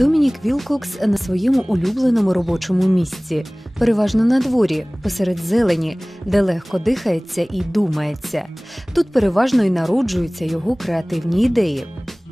Домінік Вілкокс на своєму улюбленому робочому місці, переважно на дворі, посеред зелені, де легко дихається і думається. Тут переважно і народжуються його креативні ідеї.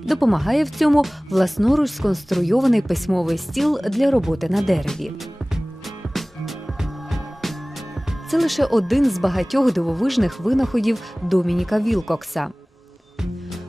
Допомагає в цьому власноруч сконструйований письмовий стіл для роботи на дереві. Це лише один з багатьох дивовижних винаходів Домініка Вілкокса.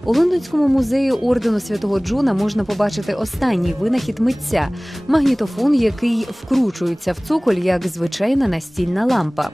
У лондонському музеї ордену святого Джона можна побачити останній винахід митця магнітофон, який вкручується в цоколь як звичайна настільна лампа.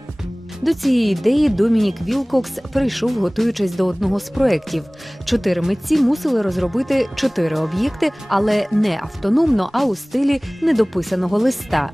До цієї ідеї Домінік Вілкокс прийшов, готуючись до одного з проєктів. Чотири митці мусили розробити чотири об'єкти, але не автономно, а у стилі недописаного листа.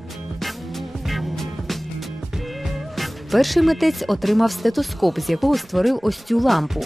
Перший митець отримав стетоскоп, з якого створив ось цю лампу.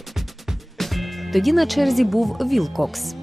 Тоді на черзі був Вілкокс.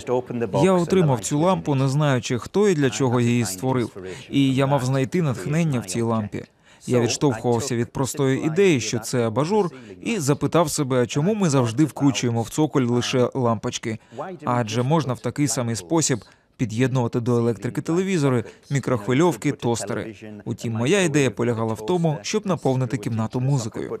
Я отримав цю лампу, не знаючи, хто і для чого її створив. І я мав знайти натхнення в цій лампі. Я відштовхувався від простої ідеї, що це абажур, і запитав себе, чому ми завжди вкручуємо в цоколь лише лампочки. Адже можна в такий самий спосіб під'єднувати до електрики телевізори, мікрохвильовки, тостери. Утім, моя ідея полягала в тому, щоб наповнити кімнату музикою. But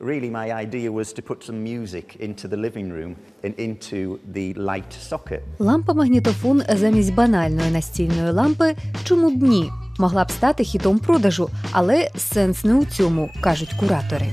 really, my idea was to put some music into the living room and into the light socket. Лампа-магнітофон замість банальної настільної лампи чому б ні? Могла б стати хітом продажу, але сенс не у цьому, кажуть куратори.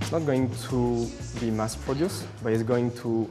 It's not going to be mass produced, but it's going to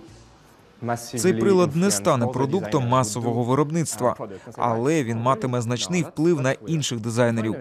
Цей прилад не стане продуктом масового виробництва, але він "Oh, матиме значний вплив на інших дизайнерів.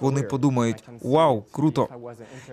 Вони подумають: вау, круто!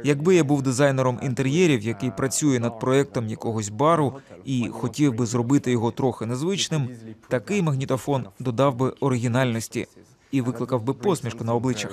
Якби я був дизайнером інтер'єрів, який працює над проектом якогось бару і хотів би зробити його трохи незвичним, такий магнітофон додав би оригінальності і викликав би посмішку на обличчях.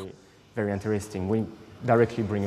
Very interesting. We directly bring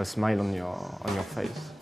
a smile on your on your face.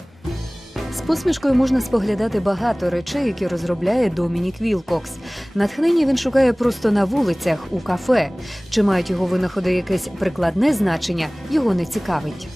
Посмішкою можна споглядати багато речей, які розробляє Домінік Вілкокс. Натхнення він шукає просто на вулицях, у кафе. Чи мають його винаходи якесь прикладне значення, його не цікавить.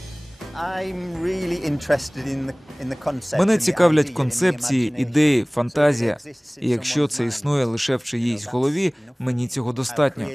Мене цікавлять концепції, ідеї, фантазія. І якщо це існує лише в чиїсь голові, мені цього достатньо.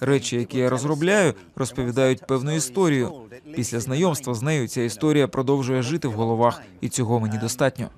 Речі, які я розробляю, розповідають певну історію. Після знайомства з нею ця історія продовжує жити в головах, і цього мені достатньо.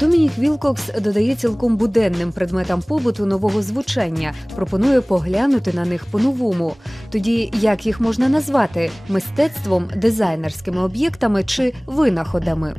Домінік Вілкокс додає цілком буденним предметам побуту нового звучання, пропонує поглянути на них по-новому. Тоді як їх можна назвати мистецтвом, дизайнерськими об'єктами чи винаходами?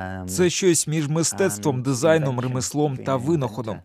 Um, Це щось між мистецтвом, дизайном, ремеслом та винаходом.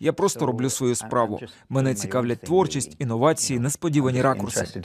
Я просто роблю свою справу. Мене цікавлять творчість, інновації, несподівані ракурси.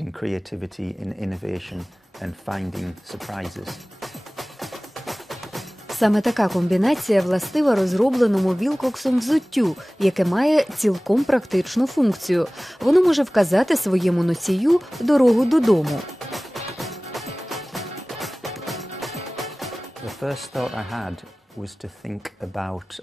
Саме така комбінація властива розробленому Вілкоксом взуттю, яке має цілком практичну функцію. Воно може вказати своєму носію дорогу додому.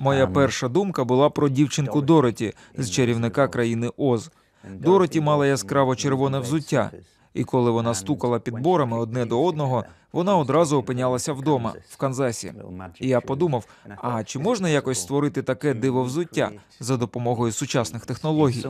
Моя um, перша думка була про дівчинку Дороті з чарівника країни Оз. Дороті мала яскраво червоне взуття, і коли вона стукала підборами одне до одного, вона одразу опинялася вдома, в Канзасі. І я подумав: а чи можна якось створити таке диво взуття за допомогою сучасних технологій?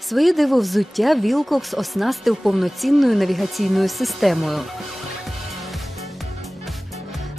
Своє диво взуття Вілкокс оснастив повноцінною навігаційною системою.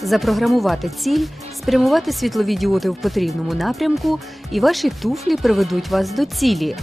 Запрограмувати ціль, спрямувати світлові діоди в потрібному напрямку, і ваші туфлі приведуть вас до цілі.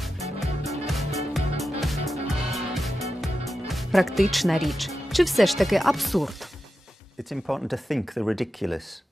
Практична річ. Чи все ж таки абсурд? It's important to think the ridiculous.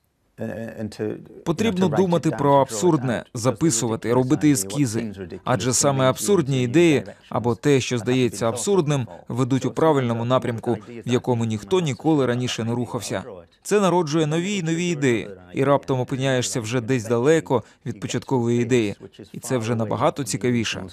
Потрібно думати про абсурдне, записувати, робити ескізи. Адже саме абсурдні ідеї або те, що здається абсурдним, ведуть у правильному напрямку, в якому ніхто ніколи раніше не рухався. Це народжує нові й нові ідеї, і раптом опиняєшся вже десь далеко від початкової ідеї, і це вже набагато цікавіше.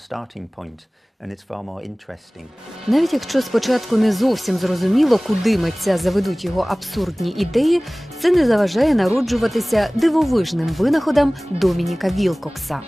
Навіть якщо спочатку не зовсім зрозуміло, куди митця заведуть його абсурдні ідеї, це не заважає народжуватися дивовижним винаходом Домініка Вілкокса.